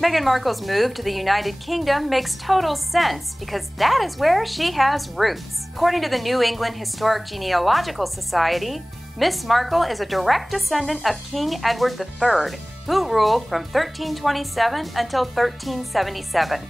Meghan Markle's move to the United Kingdom makes total sense because that is where she has roots. According to the New England Historic Genealogical Society, Miss Markle is a direct descendant of King Edward III, who ruled from 1327 until 1377.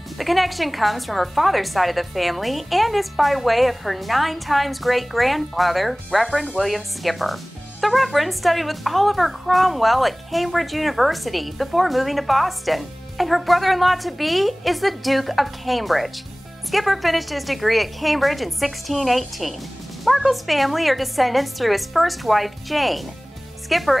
The connection comes from her father's side of the family and is by way of her nine times great grandfather, Reverend William Skipper. The Reverend studied with Oliver Cromwell at Cambridge University before moving to Boston, and her brother in law to be is the Duke of Cambridge. Skipper finished his degree at Cambridge in 1618. Markle's family are descendants through his first wife, Jane. Skipper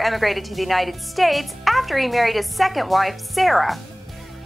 emigrated to the United States after he married his second wife, Sarah.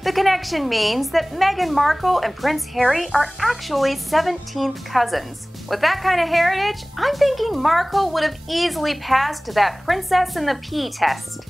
The connection means that Meghan Markle and Prince Harry are actually 17th cousins. With that kind of heritage, I'm thinking Markle would have easily passed that Princess in the Pea test.